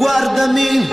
Guardami,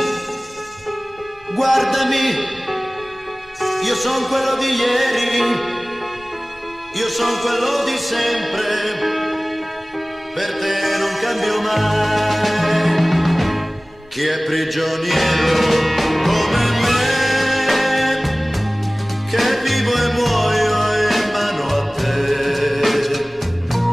guardami, io sono quello di ieri, io sono quello di sempre, per te non cambio mai. Chi è prigioniero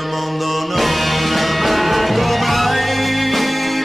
al mondo non amato mai,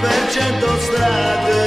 per cento strade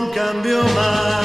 non cambio mai.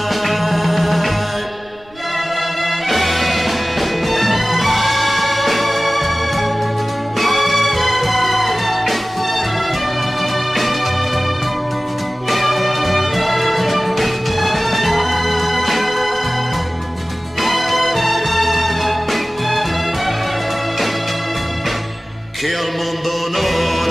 che al mondo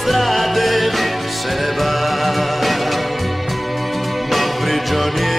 strade da se ne va, ma prigionieri.